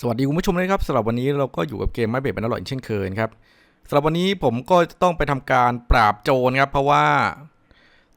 สวัสดีคุณผู้ชมนะครับสำหรับวันนี้เราก็อยู่กับเกมไม่เบ็ดเป็นอร่อยเช่นเคยนะครับสำหรับวันนี้ผมก็จะต้องไปทำการปราบโจรครับ เพราะว่า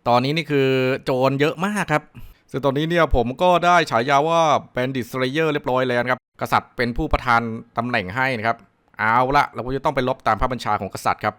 ตอนนี้นี่คือโจรเยอะมากครับซึ่งตอนนี้เนี่ยผมก็ได้ฉายาว่า Bandit Slayer เรียบร้อยแล้วนะครับกษัตริย์เป็นผู้ประทานตำแหน่งให้นะครับ เอาละเราก็จะต้องไปลบตามพระบัญชาของกษัตริย์ครับ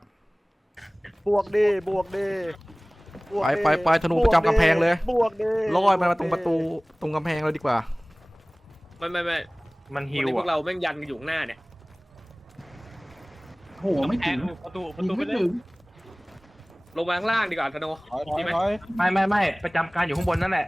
บวกดีบวกดีบวกไปดิไปไปธนูประจำกำแพงเลยบวกดีลอยมันมาตรงประตูตรงกำแพงเลยดีกว่าไม่ไม่ไม่ มันวันฮิวนี้พวอะกเราแม่งยันกันอยู่ข้างหน้าเนี่ยโหไม่ถึงประตูปมัระนตูไปไม่เลยถึงลงมาข้างล่างดีกว่าธโนดีไหมไม่ไม่ไม่ประจำการอยู่ข้างบนนั่นแหละ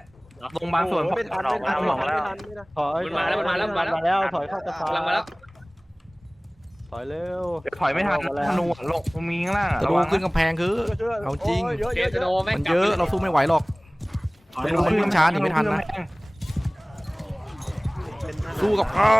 ลงบางส่วนโอ้โหไม่ทันไม่ทันหลอกไม่แล้วทันไม่ทันถอยมันมาแล้วมันมาแล้วมันมาแล้วแล้วถอยเข้ากระสากำลังมาแล้วถอยเร็วเดี๋ยวถอยไม่ทันธนูอะลงมันมีข้างล่างอะธระนูวังขึ้นกำแพงคือช่วยๆเอาจริง โยเยอะเคเยอะธโนแม่งมันกลับเยอะไปเราสู้ไม่ไหวหรอก ธนูมันวิ่งช้าหนีไม่ทันนะ สู้กับข้า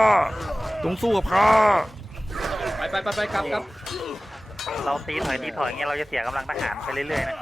จงสู้กับข้าไปไปไปไปกลับกลับเราตีถอยตีถอยอย่างเงี้ยเราจะเสียกำลังทหารไปเรื่อยๆนะ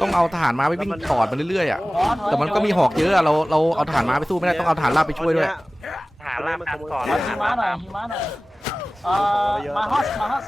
ต้องเอาทหารม้าไปวิ่งตอดมันเรื่อยๆอะแต่มันก็มีหอกเยอะอะเราเราเอาทหารม้าไปสู้ไม่ได้ต้องเอาทหารราบไปช่วยด้วยทหารราบการก่อนมาทหารหิมะราบหน่อยตามหิมะหน่อยเอ่อมาฮัสมาฮัส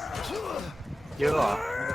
เยอะเหรอ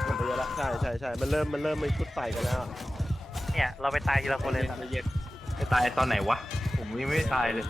คนไปเยอะแล้วใช่ใช่ใช่มันเริ่มมันเริ่มมีชุดใส่กันแล้วเนี่ยเราไปตายทีละคนเลยเย็นจะตายตอนไหนวะ ผมยังไม่ตายเลย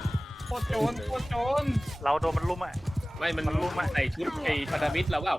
โคตรโจรโคตรโจรเราโดนมันลุมอะ ไม่มันรู้มาใส่ชุดไอ้พันธมิตรเราเปล่า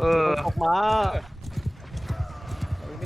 เออ ออกมา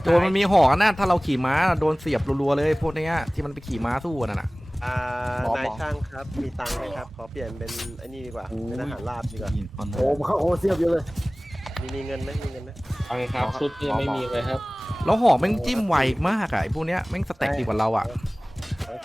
โจรมันมีหอกอะนะถ้าเราขี่ม้าโดนเสียบรัวๆเลยพวกเนี้ยที่มันไปขี่ม้าสู้กันน่ะ อ่านายช่างครับมีตังค์ไหมครับ ขอเปลี่ยนเป็นไอ้นี่ดีกว่าเป็นอาหารลาบดีกว่าโอ้เข้าโอเสียบเยอะเลยมีมีเงินไหมมีเงินไหมเอาครับชุดนี้ไม่มีเลยครับแล้วหอกแม่งจิ้มไวมากอะไอ้พวกเนี้ยแม่งสแต็กดีกว่าเราอะ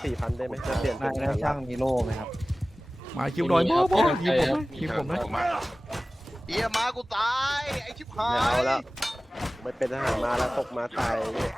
สี่พันได้ไหมจะเปลี่ยนเป็นนายอาหารช่าลางบมีโล่ไหมครับมาคิวหน่อยบอบอยิงผมนะยิงผมนะเฮียมากูตาย ไอชิบหาไม่ยเอาแล้วไม่เป็นทหารมาแล้วตกมาตายเนี่ย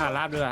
หาลาบด้วย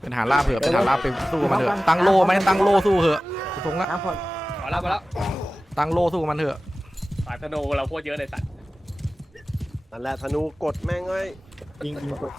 เป็นทหารราบเถอะเป็นทหารราบไปสู้กับมันเถอะตั้งโล่ไหมตั้งโล่สู้เถอะตรงละน้ำพอเอาแล้วมาแล้วตั้งโล่สู้กับมันเถอะสายธโนเราโคตรเยอะเลยสัตว์นั่นแหละธนูกดแม่งเอ้ยยิงยิงกด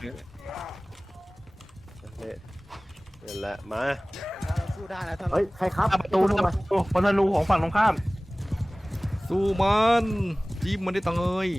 นี่นี่แหละมาสู้ได้นะท่านเฮ้ย ใครครับหน้าประตูหน้าประตูบนธนูของฝั่งตรงข้าม สู้มันจิ้มมันได้ตังเอ้ย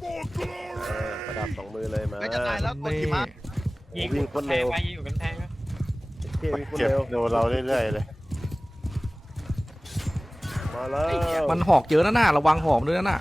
เออประดับสองมือเลยมาไม่จะตายแล้วกดนี่ขี่ม้าโอ้วิ่งคนเร็วยิงอยู่กันแพงเที่ยวิ่งคนเร็วดูเราเรื่อยๆเลย มาแล้วมันหอกเยอะนะน่ะระวังหอกด้วยนะน่ะ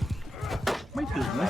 ไม่ถึงนะ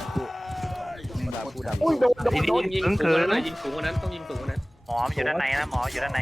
ประดับผู้ดำอุ้ยโดนโดนทีนี้โดนยิงถึงสูคืงนกว่าเลนั้นยยิงสูงกว่านั้นต้องยิงสูงกว่านั้น หมอมันอยู่ด้านในนะหมออยู่ด้านใน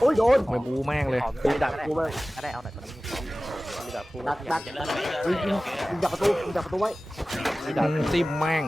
โอ้ยโดนไปบูแม่งเลยมีดักกูบ้างก็ได้เอาหน่อยตอนนี้มีดักกูดับ้างกดักยิงยิงยิงจับประตูยิงจับประตูไว้อืมจิ้มแม่ง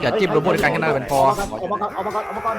อย่าจิ้มรวมบริการแค่นั้นเป็นพอออกมาก่อนออกมาก่อนออกมาก่อน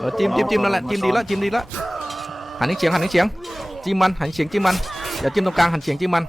เออจิ้มจิ้มจิ้มนั่นแหละจิ้มดีละจิ้มดีละหันนิ้งเฉียงหันนิ้งเฉียงจิ้มมันหันเฉียงจิ้มมันอย่าจิ้มตรงกลางหันเฉียงจิ้มมัน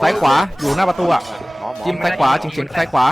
ซ้ายขวาอยู่หน้าประตูอะ จิ้มซ้ายขวาเฉียงเฉียงซ้ายขวา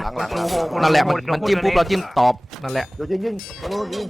นั่นแหละมันมันจิ้มปุ๊บเราจิ้มตอบนั่นแหละ เดี๋ยวยิงยิงธนูยิง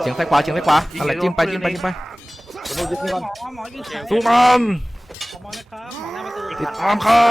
เฉียงซ้ายขวาเฉียงซ้ายขวานั่นแหละจิ้มไปจิ้มไปจิ้มไปธนูยิงก่อนสู้มันติดตามข้า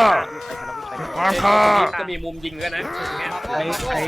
ติดตามข้าก็มีมุมยิงกันนะอย่างเงี้ย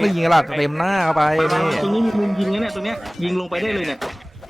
ไม่ยิงละเต็มหน้าเข้าไปนี่ตรงนี้มีมุมยิงนะเนี่ยตรงเนี้ยยิงลงไปได้เลยเนี่ย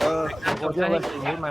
เออโอเสียบเลย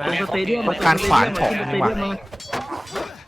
ตรงสเตเดียมต้องการขวานของสเตนี่หว่า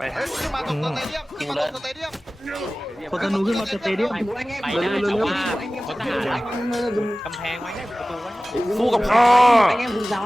เดียมมาเฮ้ยขึ้นมาตรงสเตเดียมขึ้นมาตรงสเตเดียมคนธนูขึ้นมาสเตเดียมไปเร็วเร็วเร็วกำแพงไว้ได้ประตูไว้สู้กับข้า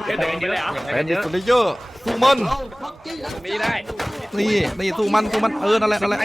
เดี๋ยวเดินเยอะเลยเหรอแบนดิสเลเยอร์สู้มันนี้ได้นี่นี่สู้มันสู้มันเออนั่นแหละนั่นแหละ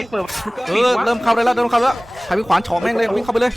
เออเริ่มเข้าได้แล้วเริ่มเข้าแล้วใครมีขวานฉาะแม่งเลยวิ่งเข้าไปเลย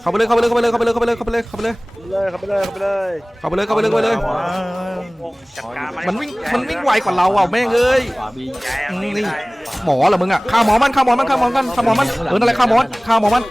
เข้าไปเลยเข้าไปเลยเข้าไปเลยเข้าไปเลยเข้าไปเลยเข้าไปเลยเข้าไปเลยเข้าไปเลยเข้าไปเลยเข้าไปเลยเข้าไปเลยเข้าไปเลย มันวิ่งมันวิ่งไวกว่าเราอะแม่งเอ้ยย้ายอืมนี่นี่ได้หมอเหรอมึงอะฆ่าหมอมันฆ่าหมอมันฆ่าหมอมันฆ่าหมอมันเออนั่นแหละฆ่าหมอมันฆ่าหมอมัน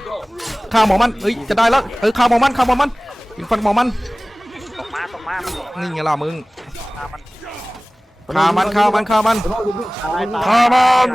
ฆ่าหมอมันเอ้ยจะได้แล้วเออฆ่าหมอมันฆ่าหมอมันยิงฟันหมอมันตกมาตกมานี่ไงล่ะมึงตามมันฆ่ามันฆ่ามันฆ่ามันธนูยิงยิงตายตายฆ่ามัน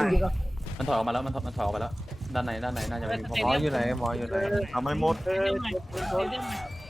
มันถอยออกมาแล้วมันถอยมันถอยออกไปแล้ว ด้านในด้านในน่าจะมีหมออยู่ไหนหมออยู่ไหนทำไม่หมดเออ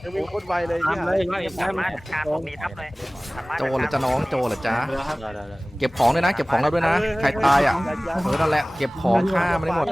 ยังวิ่งโคตรไวเลยที่ทำหาเลยไล่สามารถจัดการพวกนี้ทับเลยสามารถโจเหรอจ้าน้องโจเหรอจ้าได้ได้ได้เก็บของด้วยนะ เก็บของเราด้วยนะ ใครตายอะเออนั่นแหละ เก็บของฆ่ามันได้หมด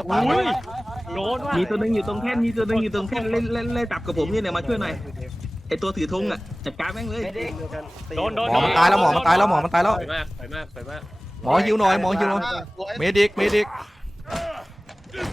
มีตัวหนึงอยู่ตรงแท่นมีตัวหนึงอยู่ตรงแท่นเล่นเล่นเล่นจับกับผมเนี่ยเนี่ยมาช่วยหน่อยไอตัวถือธงอะจัดการแม่งเลยทีมเดียวกันตีโดนโดนหมอมันตายแล้วหมอมันตายแล้วหมอมันตายแล้ว ไปมากไปมากไปมากหมอหิวหน่อยหมอหิวหน่อยสวยเมดิกเมดิก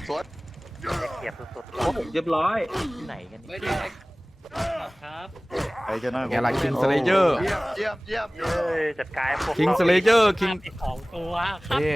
สวยเกียบสุดเรียบร้อยไม่ได้ครับ ไอ้เจ้าน้อยไงล่ะคิงสเลเยอร์เยี่ยมเยี่ยมเยี่ยมๆเอ้ยจัดการพวกคิงสเลเยอร์คิงของตัวเอ้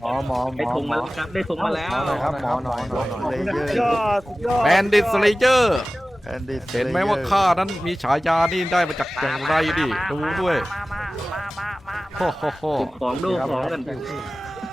หมอหมอหมได้อธงมาแล้วครับได้ธงมาแล้ว หน่อยครับหมอหน่อยหน่อยหน่อยเลเยอร์ยอดสุดยอดแบนดิตสเลเยอร์แอนดี้เห็นไหมว่าข้านั้นมีฉายานี่ได้มาจากอย่างไรดิดูด้วยมามามามามาโอ้โหโหเก็บของดูของกัน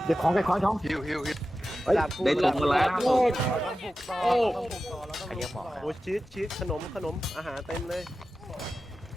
เก็บของเก็บของช่อง ฮิวฮิวฮิว ได้ธงมาแล้วโอ้โอ้ชีสชีสขนมขนมอาหารเต็มเลย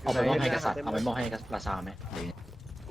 เอาไปมอบให้กษัตริย์เอาไปมอบให้กษัตริย์ราชาไหมหรือ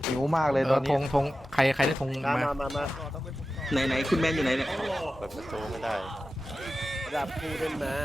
หิวมากเลยเอตออนธนี้งธงใครใครได้ธงมามามามามาไหนไหนคุณแมนอยู่ไหนเนี่ยเปิดประตูไม่ได้ดับพูดนมา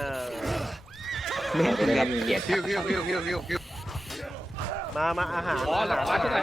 ไม่เห็นจะคุณได้แมรันบเกียรติฮิวฮิวฮิวฮิวฮิวฮิว มามาอาหารอ๋อหลังร้านที่ไหน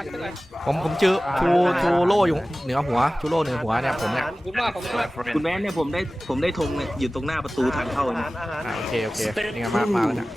ผมผมชื่อชูชูโล่อยู่เหนือหัวชูโล่เหนือหัวเนี่ยผมเนี่ยคุณมากผมมากคุณแมนเนี่ยผมได้ผมได้ธงเนี่ยอยู่ตรงหน้าประตูทางเข้าอาเนี่หายรอาหารอ่าโอเคโอเคนี่ไงมามาแล้วเนี่ย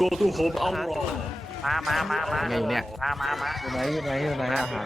มามามามายังไงอยู่เนี่ย มามามาอยู่ไหนอยู่ไหนอยู่ไหนอาหาร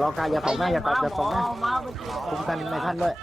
รอกายอย่าตกหน้าอย่าตกอย่าตกหน้าคุ้มกันในท่านด้วย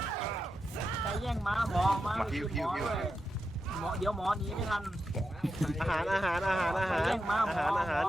มาฮิวฮิวฮิวอาหาร อาหารอาหารอาหารอาหารอาหารอาหาร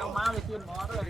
เอาม้าไปกินหมอด้วย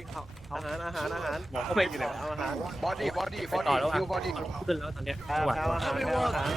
อาหารอาหารอาหารเขาไปอยู่ไหเอาอาหารบอดี้บอดี้บอดี้คิบอดี้ขึ้นแล้วตอนเนี้ยหวานอาหารอาหาร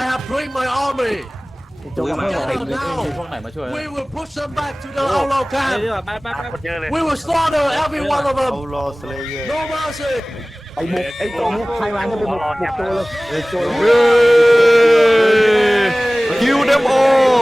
I have bring my army We will push them back to the outlaw camp We will slaughter every one of them No mercy ไอ้ Kill them all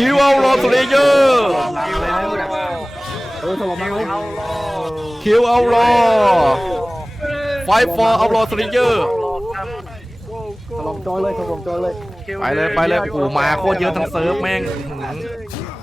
คิวเอาโรสเลเยอร์เออถล่มมาเลยคิวเอาโรไฟฟอร์เอาโรสเลเยอร์ถล่มโจเลยถล่มโจเลยไปเลยไปเลยโอ้โหมาโคตรเยอะทั้งเซิร์ฟแม่งอื้อหือ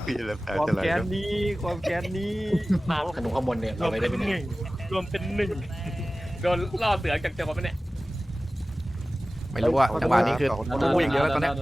ปีแล้วแพ้ความจะไหลแค้นนี้ความแค้นนี้ขนมข้างบนเนี่ยเราไปได้เป็นหนึ่งรวมเป็นหนึ่งโดนล่อเสือจากเจ้ามันเนี่ยไม่รู้ว่าจังหวะนี้คือรู้อย่างเดียวแล้วตอนเนี้ย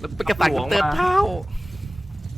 แล้วเป็นกระต่ายกูเตือนเท้า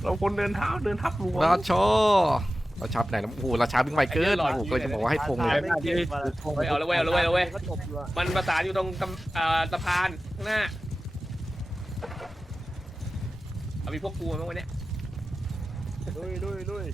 เราคนเดินเท้าเดินทับหลวงราชาราชาไปไหนแล้วโอ้โหราชาวิ่งไวเกินโอ้โหก็เลยจะบอกว่าให้ธงเลยเฮ้ยเอาละเว้ยเอาละเว้ยเอาละเว้ยก็จบอยู่อะมันประสานอยู่ตรงกำอ่าสะพานข้างหน้า เอามีพวกกูมั้งวันเนี้ยลุยลุยลุย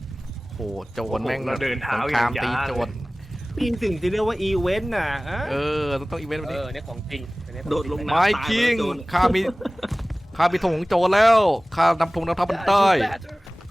โอ้โหโจรแม่งเราเดินเท้าสงอคย่างรามตียาโจรนี่สิ่งที่เรียกว่าอีเวนต์น่ะเออต้องต้องอีเวนต์วันเอนี้อเนี่ยของจริงอันเนี้ยของโดดลงจริน้ำไม้ตายคิงโดนข้ามี ข้ามีธงของโจรแล้วข้านำธงนำทัพมันใต้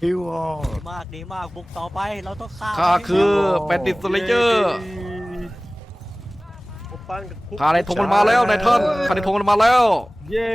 ฮิวอ๋อมากดีมากบุกต่อไปเราต้องฆ่าข้าคือแบนดิตสเลเยอร์พบปั้นกับคุกข้าได้ธงมันมาแล้วนายท่านข้าได้ธงมันมาแล้ว เย้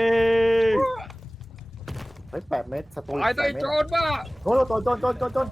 ไปแปดเมตรสตูไอ้ไอ้โจรบ้าโอ้โหโจนโจนโจนโจนโจน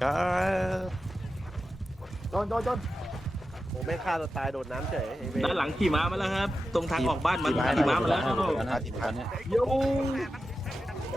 จ้าโจนโจนโจน ผมไม่ฆ่าตัวตายโดดน้ำเฉยไอ้เวรด้านหลังขี่ม้ามาแล้วครับ ตรงทางออกบ้านมันขี่ม้ามาแล้วโจ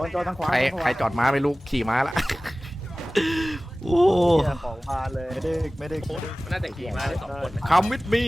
นโจนทางขวาใครใครจอดม้าไม่รู้ขี่ม้าละโอ้เหี้ยของบานเลยไม่ได้ไม่ได้มันน่าจะขี่มาได้สองคนนะคำวิทมี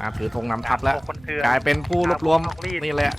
อะถือธงนำทัพแล้วพวกคนเถื่อนกลายเป็นผู้รวบรวมนี่แหละ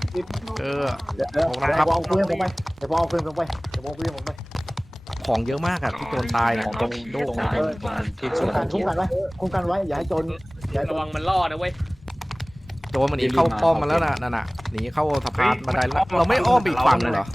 เออเดี๋ยวเดี๋ยวผมเดี๋นะครับยวเอาปืนผมไปเดี๋ยวเอาปืนผมไปเดี๋ยวเอาปืนผมไป ของเยอะมากอะที่โจรตายเนี่ยตรงตรงตรงที่สุคุ้มดกันคุ้มกันไว้คุ้มกันไว้อย่าให้โจนอย่าให้โจระนวังมันล่อนะเว้ยโจรมันหนีเข้าป้อมมาแล้วน่ะนั่นน่ะหนีเข้าสะพานบันไดแล้วเราไม่อ้อมไปอีกฝั่งเหรอ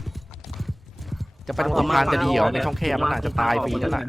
จะไปตรงสะพานจะดีเหรอในช่องแคบมันอาจจะตายฟรีนั่นแหละ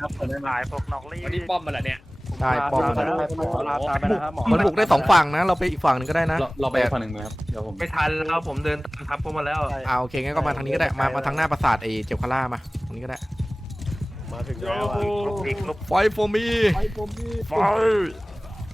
หลายพวกนอกรีวันนี้ป้อมมันแหละเนี่ยได้ป้อมมันไปอะไปไปไปมันบุกได้สองฝั่งนะ เราไปอีกฝั่งหนึ่งก็ได้นะเราเราไปฝั่งหนึ่งไหมครับเดี๋ยวผมไม่ทันแล้วผมเดินตามทับพวกมาแล้วอ่าโอเคงั้นก็มาทางนี้ก็ได้มามาทางหน้าปราสาทไอ้เจลคาร่ามาตรงนี้ก็ได้ มาถึงแล้วอะอีกลุกไฟโฟมีไฟ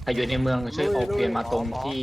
ใครอยู่ในเมืองช่วยเอาเกวียนมาตรงที่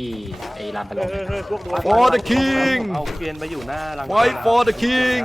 ไอ้ลานประลเฮ้อยงเฮ้ยเฮ้ยพวกดู for the king เอาเกวียนไปอยู่หน้ารัง fight for the king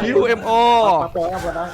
QMO มาเปิดเอาเปิดนะ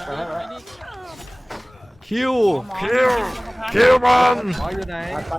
Q Q Q มัน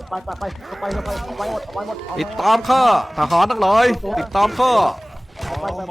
ไปไปไปไปไปไปไปหมดไปหมดติดตามข้าทหารทั้งหลายติดตามข้าไปไป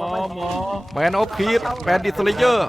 ไปแมนออฟพีทแบนดิสเลเยอร์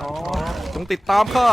จงติดตามข้า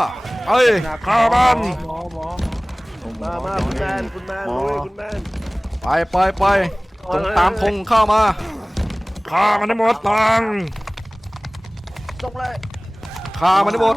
เอ้ยข้ามันมามาคุณแมนคุณแมนลุยคุณแมนไปไปไปจงตามธงข้ามาฆ่ามันให้หมดตังตรงเลยฆ่ามันให้หมด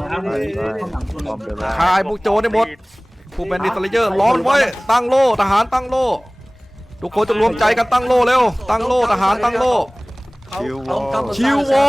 บอมเดล่าฆ่าไอ้พวกโจรให้หมดผู้เป็นดิสเลเยอร์ล้อมมันไว้ตั้งโล่ทหารตั้งโล่ทุกคนจงรวมใจกันตั้งโล่เร็วตั้งโล่ทหารตั้งโล่คิววอชิววอ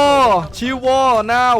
ชิววอ now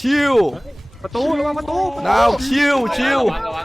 ชิวประตูระวังประตู now ชิวชิว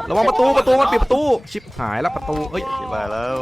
ระวังประตูประตูมันปิดประตูชิบหายแล้วประตูเอ้ยมาแล้ว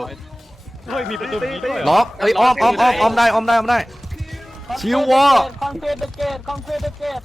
เฮ้ยมีประตูนี้ด้วยล็อกเอ้ยอ้อมอ้อมอ้อมอ้อมได้อ้อมได้อ้อมได้ชิววอคอนเฟสเกตคอนเฟสเกต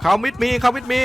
เข้ามิดมีเข้ามิดมี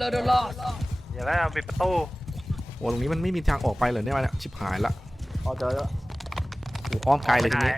เดี๋ยวแล้วเอาปิดประตูโอ้ตรงนี้มันไม่มีทางออกไปเลยเนี่ยมันชิบหายละพอเจอแล้วโอ้อ้อมไกลเลยทีนี้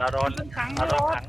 เราโดนเราโดนขัง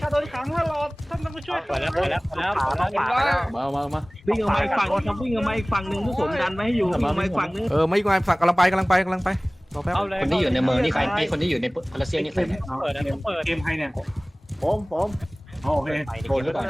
ถ้าโดนขังถ้ารอท่านต้องมาช่วยไปแล้วไปแล้วไปแล้ว มามามาวิ่งออกมาอีกฝั่งนะครับวิ่งออกมาอีกฝั่งหนึ่งพวกผมดันไว้ให้อยู่วิ่งออกมาอีกฝั่งหนึงเออไม่ไงฝั่งกำลังไปกำลังไปกำลังไปรอแป๊บเอาเลยคนที่อยู่ในเมืองนี่ใครไอ้คนที่อยู่ในพาราเซียนี่ใครเนี่ยเปิดนะเปิดเกมใครเนี่ยผมผมโอเคโดนหรือเปล่า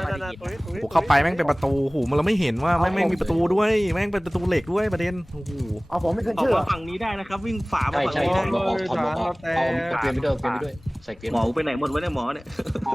โอ้เข้าไปแม่งเป็นประตูหูมันเราไม่เห็นว่าแม่งแม่งมีประตูด้วย แม่งเป็นประตูเหล็กด้วยประเด็นโอ้โหเอาผมไม่ขึ้นออกชื่อมาฝั่งนี้ได้นะครับ วิ่งฝ่ามาใช่ฝั่งใช่นี้ถได้อดหมวกออกถอดหมวกออกเอาเกวียนไปด้วยเอาเกวียนไปด้วย ใส่เกวียนหมอไปไหนหมดวะเนี่ยหมอเนี่ย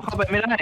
เข้าไปไม่ได้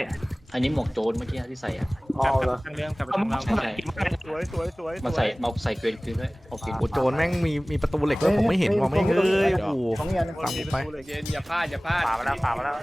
อันนี้หมวกโจรเมื่อกี้ที่ใส่อะเอาเลยทางเรื่องกลับไปเอาทางมาเราใช่ใช่ สวยสวยสวยมาใส่มาใส่เกวียนเกวียนด้วยเอาเกวียนโอ้โจรแม่งมีมีประตูเหล็กด้วยผมไม่เห็นผมไม่เอ้ยโอ้โห ของเงี้ยนะสั่งไป เย็นอย่าพลาดอย่าพลาด ป่ามาแล้วป่ามาแล้ว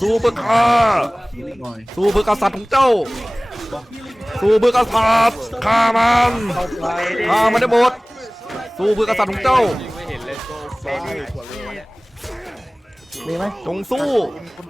สู้เพื่อข้าสู้เพื่อกษัตริย์ของเจ้า สู้เพื่อกษัตริย์ฆ่ามันฆ่ามันได้หมด สู้เพื่อกษัตริย์ของเจ้ายิงไม่เห็นเลย มีไหมจงสู้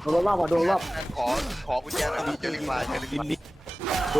โดนรอบอะโดนรอบขอขอกุญแจหน่อยเจอลิงลายเจอลิงลาย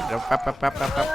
เดี๋ยวแป๊บแป๊บแป๊บแป๊บแป๊บ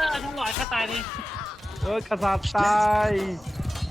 เออกษัตริย์ตาย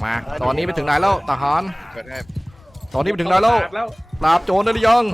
มาตอนนี้ไปถึงไหนแล้วทหารเกิดให้ตอนนี้ไปถึงไหนแล้วแล้วปราบโจรได้หรือยัง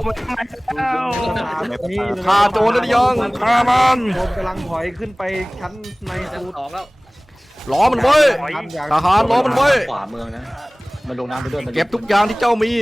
ฆ่าโจรได้หรือยังฆ่ามันโดนกำลังถอยขึ้นไปชั้นในชั้นสุดสองแล้วล้อมันไว้ทำอย่างทหารล้อมันไว้ขวาเมืองนะมันลงน้ำไปด้วยมันเก็บทุกอย่างที่เจ้ามี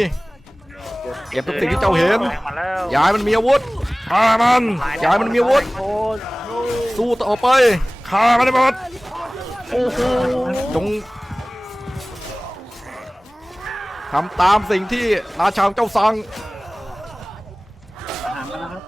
เก็บทุกสิ่งที่เจ้าเห็นมาแล้วอย่าให้มันมีอาวุธฆ่ามันอย่าให้มันมีอาวุธสู้ต่อไปฆ่ามันให้หมดโอ้โหจงทำตามสิ่งที่ราชาของเจ้าสั่ง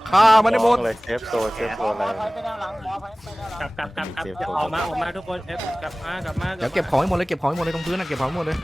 ฆ่ามันให้หมดเลยเซฟโซนเซฟโซนอะไรไปด้านหลังหมอไปไปด้านหลังกลับกลับกลับกลับอย่าออกมาออกมาทุกคนเอฟกลับมากลับมาเดี๋ยวเก็บของให้หมดเลยเก็บของให้หมดเลยตรงพื้นนะเก็บของให้หมดเลย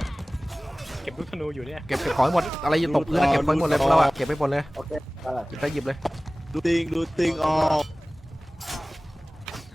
เก็บลูกธนูอยู่เนี่ย เก็บเก็บของให้หมดอะไรอยู่ตกพื้นนะเก็บไปหมดเลยเราอะเก็บไปหมดเลยโอเคได้หยิบไปหยิบเลยดูติงดูติงออก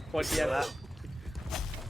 โคตรเย็นละ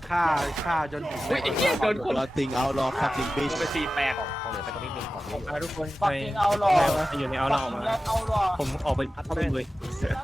ฆ่าฆ่าจนเฮ้ยไอ้เหี้ยโดนคนรอติงเอารอคัดติงบิชไปสี่แปดมาทุกคนปัไปกกิ่งเอาหล่ออยู่ในเอาเราออกมา เอาหล่อผมออกไปพัดเลย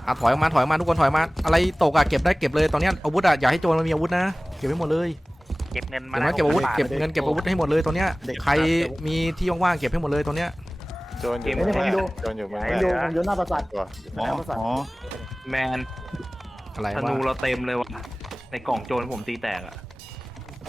อะถอยออกมาถอยออกมาทุกคนถอยออกมา อะไรตกอะเก็บได้เก็บเลยตอนเนี้ยอาวุธอะอย่าให้โจรมันมีอาวุธนะเก็บไว้หมดเลย เก็บเงินมาเก็บไว้เก็บอาวุธเก็บเงินเก็บอาวุธให้หมดเลยตอนเนี้ยใครมีที่ว่างๆเก็บให้หมดเลยตอนเนี้ยโจนอยู่นี่ผมดูโจนอยู่เมืองผมดูผมดูหน้าประสาทตัวหน้าประสาทแมนอะไรธวะนูเราเต็มเลยว่ะในกล่องโจรผมตีแตกอะ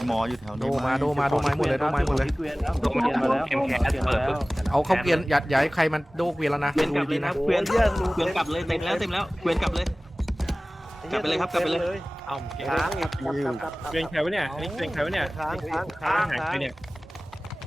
หมออยู่แถวโดนี้มาโดมาโดมาหมดเลยโดมาหมดเลยโดนเกมแคสเปิดปุ๊บเอาเข้าเกวียนอย่าอย่าให้ใครมันโดกเกวียนแล้วนะเกวียนกดูลับเลดียนะนะเกวียนเกวียนกลับเลยเต็มแล้วเต็มแล้วเกวียนกลับเลย กลับไปเลยครับกลับไปเลย เอ้าค้างกับกับกับเกรงใครวะเนี่ยอันนี้เกรงใครวะเนี่ยค้างค้างค้าค้างงหายค้างไปเนี่ย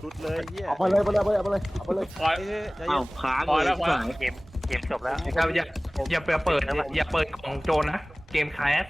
สุดเลยเหี้ยออกมาเลยไปเลยไปเลยไปเลยออกมาเลยปล่อย เอ้ยใจเอ้าเย็นค้างพอเลแล้วยพอแล้วฝ่ายเกมเกมจบแล้วครับอย่าอย่าเปิดเปิดอย่าเปิดกล่องโจรนะ เกมแคส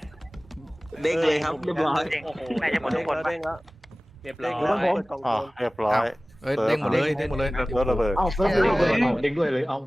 เด้งเลยครับเรียบร้อย เด้งน่าจะหมดทุกคนเด้งแล้วเรียบเด้ร้องยแล้วเปิดกล่องอ๋อโจรเรียบร้อย เอ้ยเด้งหมดเลยเด้งหมดเลย รถระเบิด เอ้าเฟิร์สดูเอาเด้งด้วยเลยเอา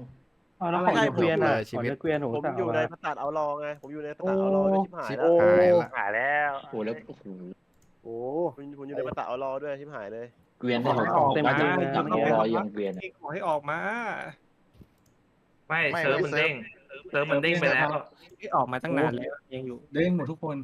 เอาแล้วไม่ใช่เกวียนอะชีวิตเกวียนผมอยู่ในพัตตาดเอารอไง ผมอยู่ในพัตตาดเอารอด้วยชิบหายชิบแล้วหายละหายแล้วโอ้แล้วโอ้โหโอ้ผมผมอยู่ในพัตตาดเอารอด้วยชิบหายเลย เกวียนที่ผมบอกว่าจะจับรอยังเกวียนขอให้ออกมาไม่ เซิร์ฟมันเด้งเซิร์ฟมันเด้งไปแล้ว ที่ออกมาตั้งนานแล้วยังอยู่เด้งหมดทุกคน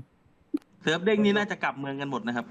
เซิร์ฟเด้งนี่น่าจะกลับเมืองกันหมดนะครับ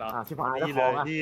อะชิบหายแล้วดีขเลองยอะดี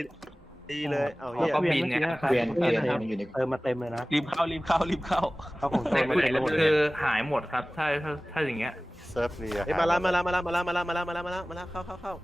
ดีเลยเอาเราเหี้ยก็บินไงเกวียนเกวียนมันอยู่ใน เติมมาเต็มเลยนะรีบเข้ารีบเข้ารีบเข้าเขาของแต่เต็มมาเกวีเต็ยมนหมดเลคืยอหายหมดครับ ถ้าถ้าถ้าอย่างเงี้ย เซิร์ฟเรียเอ้ยมาแล้วมาแล้วมาแล้วมาแล้วมาแล้วมาแล้วมาแล้วมาแล้วมาแล้วเข้าเข้าเข้า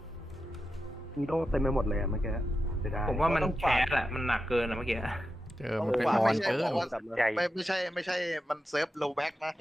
มีโต้เต็มไปหมดเลยอะเมื่อกี้เสียดายผมว่ามันแคสแหละมันหนักเกินอะเมื่อกี้เจอมันเป็นว่าออไม่นใช่เกิบนอกว่ากลับมาใหญ่ไม่ไม่ใช่ไม่ใช่มันเซิร์ฟโลแบ็กนะ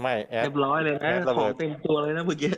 ไม่แอด เรียบร้อยเลยนะระขเบิองดเต็มตัวเลยนะเมื่อกี้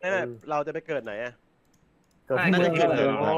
ไม่ไม่เราจะไปเกิดไหนอะ เกิดที่น่าเมือจะงเกิดเลยเลย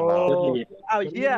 อ้าวเหี้ย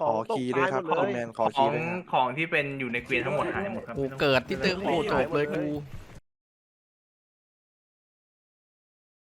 ของขอตกคีย์ด้วยตายครับหมดคอมเลแมยนขอขคีอย์งด้วยครับ ของที่เป็นอยู่ในเกวียนทั้งหมดหายหมดครับ กูเกิดที่เตอร์โอ้จบเลยกู